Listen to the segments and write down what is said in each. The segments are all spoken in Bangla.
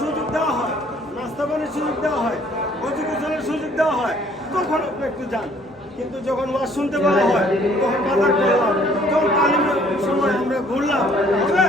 সুযোগ দেওয়া হয় নাস্তা পানির সুযোগ দেওয়া হয় অজু গোসলের সুযোগ দেওয়া হয়, তখন আপনি একটু যান। কিন্তু যখন ওয়াজ শুনতে বলা হয়, তখন বাজার করলাম যখন তালিমের সময় আমরা ঘুরলাম হবে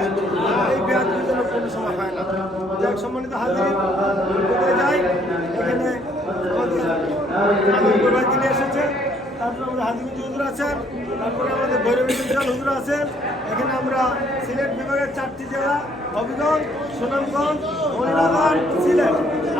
এই ব্যাধের জন্য কোনো সময় হয় না। যাক, সম্মানিত হাজির, কোথায় যাই? এখানে আমাদের আমির এসেছে। তারপরে আমাদের হুজুর আছেন। তারপরে আমাদের বিদ্যাল হুজুর আছেন। এখানে আমরা সিলেট বিভাগের চারটি জেলা, হবিগঞ্জ, সুনামগঞ্জ সিলেট।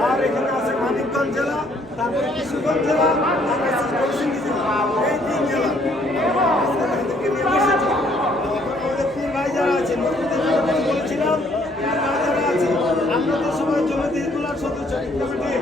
আর এখানে আছে মানিকগঞ্জ জেলা, তারপরে কিশোরগঞ্জ জেলা আর আছে কলসিন্দী জেলা এই তিন জেলা আমরা আজকে তাদেরকে নিয়ে বসেছি এখন আমাদের পীর ভাই যারা আছেন নতুনদের জন্য কিছু বলেছিলাম পীর ভাই যারা আছে আমরা তো সবাই জমিতে হিন্দুলার সদস্য ঠিক না ঠিক?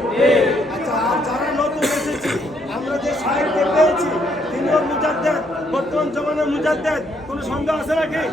আচ্ছা আর যারা নতুন এসেছি আমরা যে সাহেবকে পেয়েছি তিনিও মুজাদ্দেদ বর্তমান জমানার মুজাদ্দেদ কোনো সন্দেহ আছে নাকি?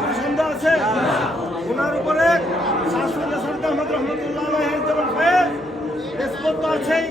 কোনো সন্দেহ আছে? ওনার উপরে শাসুল সরকার আহমদ রহমতুল্লাহ যেমন ফয়েজ আছেই,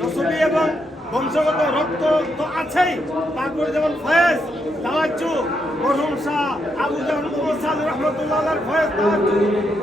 নসবি এবং বংশগত রক্ত তো আছেই। তারপরে যেমন ফয়েজ, তাওয়াজ্জু শাহ আবু জাহল মোহাম্মদ রহমতুল্লাহ ফয়েজ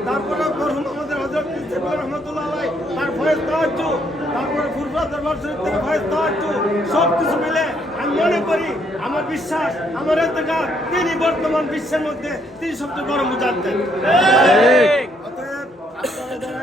তারপরে মরহুম আমাদের হযরত ইসমাইল রহমতুল্লাহ তার ফয়েজ তারপরে ফুরফুরা দরবার শরীফ থেকে ফয়েজ সব কিছু মিলে আমি মনে করি আমার বিশ্বাস, আমার এতেকার তিনি বর্তমান বিশ্বের মধ্যে তিনি সবচেয়ে বড় মুজাদ্দেদ। অতএব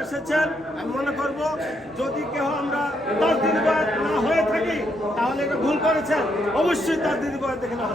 এসেছেন, আমি মনে করব, যদি কেউ আমরা তার দিদি বয়াত না হয়ে থাকি, তাহলে এটা ভুল করেছেন। অবশ্যই তার দিদি বয়াত দেখে না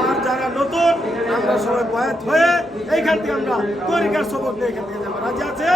আর যারা নতুন, আমরা সবাই বয়াত হয়ে এইখান থেকে আমরা তরিকার সবক নিয়ে এখান থেকে যাব। রাজি আছে?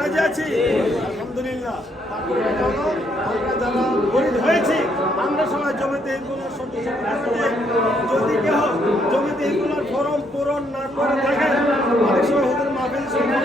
রাজি আছি? আলহামদুলিল্লাহ। আমরা যারা সবাই জমিতে সদস্য যদি কেউ জমিতে এইগুলোর ফরম পূরণ না করে থাকেন অনেক সময় হুজুর মাহফিল সময়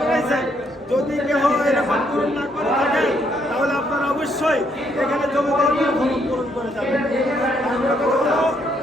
করাইছেন যদি কেউ এরকম পূরণ না করে থাকেন তাহলে আপনারা অবশ্যই এখানে জমিতে এইগুলো ফরম পূরণ করে যাবেন।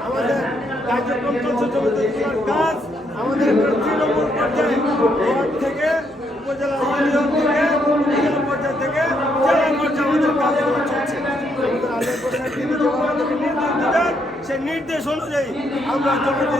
আমাদের কার্যক্রম চলছে জমিতে এইগুলোর কাজ, আমাদের তৃণমূল পর্যায়ে নির্দেশ অনুযায়ী আমরা জগতে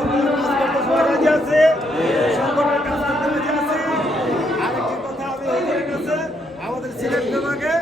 আমাদের সিলেট বিভাগে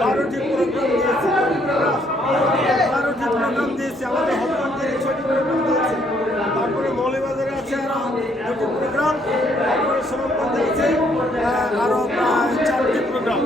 বারোটি প্রোগ্রাম দিয়েছি। বারোটি প্রোগ্রাম দিয়েছি, আমাদের হকারদের ছয়টি প্রোগ্রাম দিয়েছে। তারপরে মৌলিবাজারে আছে আরও দুটি প্রোগ্রাম তারপরে চারটি প্রোগ্রাম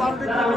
বারোটি প্রোগ্রাম